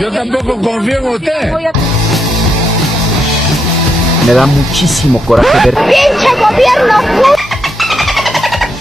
Yo tampoco confío en usted. Me da muchísimo coraje ver. ¡Pinche gobierno!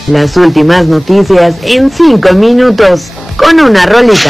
Las últimas noticias en 5 minutos con una rolita.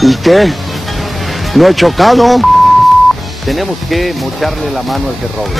¿Y qué? ¿No he chocado? Tenemos que mocharle la mano al que robe.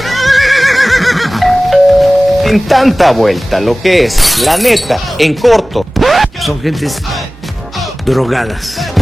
En tanta vuelta, lo que es, la neta, en corto. Son gentes drogadas.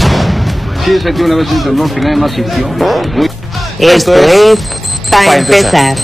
Sí, es que una vez internó que nadie más sintió. Muy... Esto, es, para pa' empezar.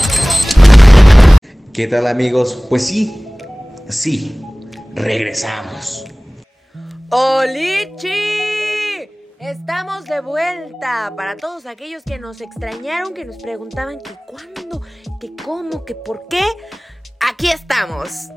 ¿Qué tal amigos? Pues sí, sí, regresamos. ¡Olichi! Estamos de vuelta para todos aquellos que nos extrañaron, que nos preguntaban que cuándo, que cómo, que por qué. Aquí estamos.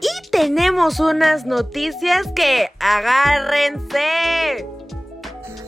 Y tenemos unas noticias que agárrense.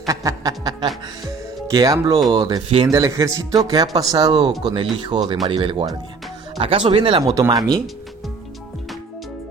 que AMLO defiende al ejército. ¿Qué ha pasado con el hijo de Maribel Guardia? ¿Acaso viene la motomami?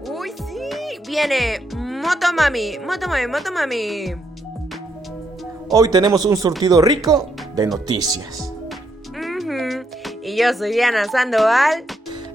Uy, sí, viene Motomami, Motomami, Motomami. Hoy tenemos un surtido rico de noticias. Y yo soy Diana Sandoval.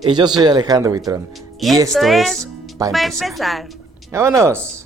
Y yo soy Alejandro Vitrón. Y, esto, es, para Pa' empezar. empezar. ¡Vámonos!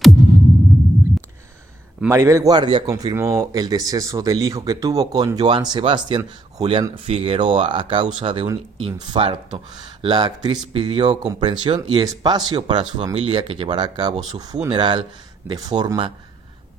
Maribel Guardia confirmó el deceso del hijo que tuvo con Joan Sebastián Julián Figueroa a causa de un infarto. La actriz pidió comprensión y espacio para su familia que llevará a cabo su funeral de forma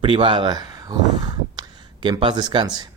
privada. Que en paz descanse.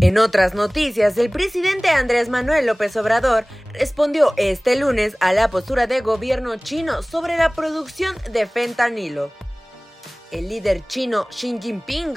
En otras noticias, el presidente Andrés Manuel López Obrador respondió este lunes a la postura de gobierno chino sobre la producción de fentanilo. El líder chino Xi Jinping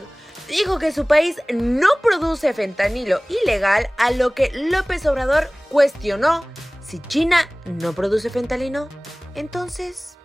dijo que su país no produce fentanilo ilegal, a lo que López Obrador cuestionó si China no produce fentanilo. Entonces,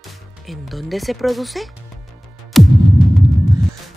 ¿en dónde se produce?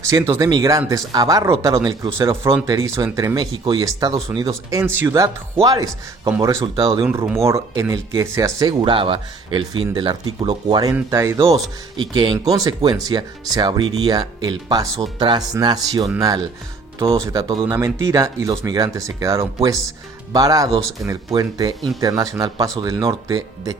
Cientos de migrantes abarrotaron el crucero fronterizo entre México y Estados Unidos en Ciudad Juárez como resultado de un rumor en el que se aseguraba el fin del artículo 42 y que en consecuencia se abriría el paso transnacional. Todo se trató de una mentira y los migrantes se quedaron pues varados en el puente internacional Paso del Norte de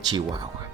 Chihuahua.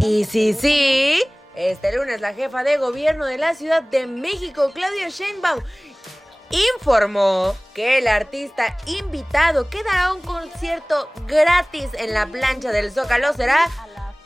Y sí, sí, este lunes la jefa de gobierno de la Ciudad de México, Claudia Sheinbaum, informó que el artista invitado que dará un concierto gratis en la plancha del Zócalo será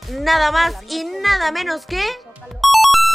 nada más y nada menos que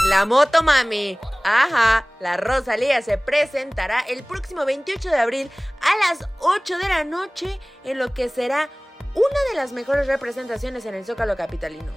la Moto Mami. Ajá, la Rosalía se presentará el próximo 28 de abril a las 8 de la noche en lo que será una de las mejores representaciones en el Zócalo capitalino.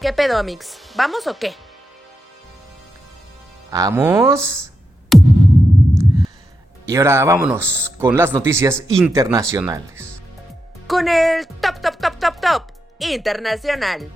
¿Qué pedo, Amix? ¿Vamos o qué? Vamos. Y ahora vámonos con las noticias internacionales. Con el top, top, top, top, top internacional.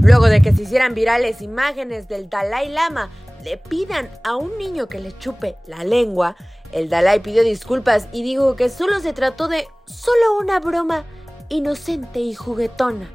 Luego de que se hicieran virales imágenes del Dalai Lama, le pidan a un niño que le chupe la lengua, el Dalai pidió disculpas y dijo que solo se trató de solo una broma inocente y juguetona.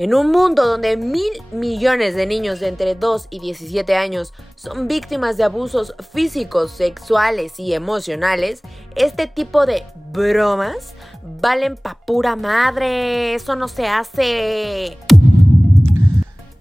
En un mundo donde mil millones de niños de entre 2 y 17 años son víctimas de abusos físicos, sexuales y emocionales, este tipo de bromas valen pa' pura madre. Eso no se hace.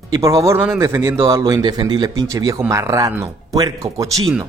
Y por favor no anden defendiendo a lo indefendible, pinche viejo marrano, puerco, cochino.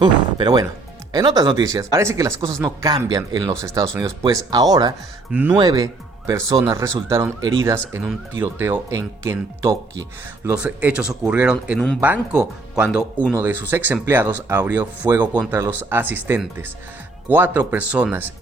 Uf, pero bueno, en otras noticias, parece que las cosas no cambian en los Estados Unidos, pues ahora nueve personas resultaron heridas en un tiroteo en Kentucky. Los hechos ocurrieron en un banco cuando uno de sus ex empleados abrió fuego contra los asistentes. Cuatro personas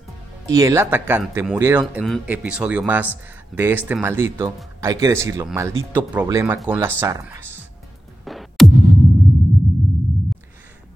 y el atacante murieron en un episodio más de este maldito, hay que decirlo, maldito problema con las armas.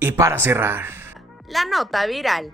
Y para cerrar, La nota viral.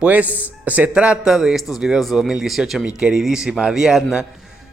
Pues se trata de estos videos de 2018, mi queridísima Diana,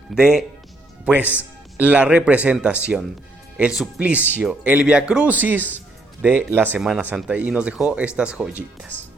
de pues la representación, el suplicio, el Via Crucis de la Semana Santa y nos dejó estas joyitas.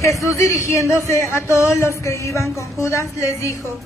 Jesús dirigiéndose a todos los que iban con Judas les dijo,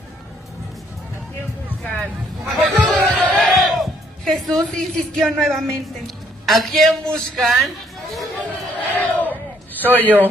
Jesús insistió nuevamente. ¿A quién buscan? Soy yo.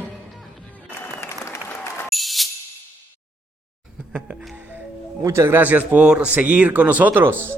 Muchas gracias por seguir con nosotros.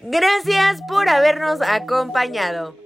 Gracias por habernos acompañado.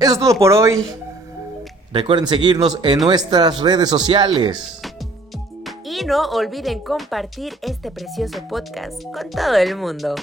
Eso es todo por hoy. Recuerden seguirnos en nuestras redes sociales. Y no olviden compartir este precioso podcast con todo el mundo.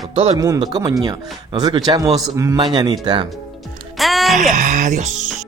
Con todo el mundo, como ño. Nos escuchamos mañanita. Adiós. Adiós.